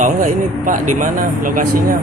tahu nggak ini Pak di mana lokasinya?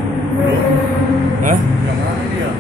Hah? yang mana ya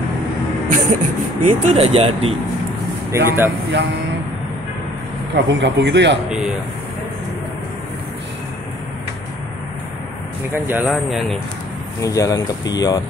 Itu udah jadi. Yang kita yang gabung-gabung itu ya Iya. Ini kan jalannya nih. Ini jalan ke Pion.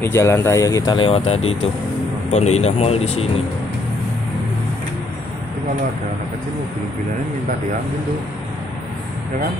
Ini jalan raya kita lewat tadi itu. Pondok Indah Mall di sini. itu kalau ada anak kecil mobil-mobilannya minta diambil tuh ya kan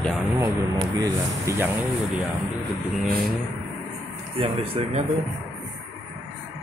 Jangan mobil-mobil lah. Tiangnya juga diambil gedungnya ini. yang listriknya tuh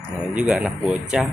Nah, juga anak bocah.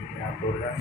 diatur kan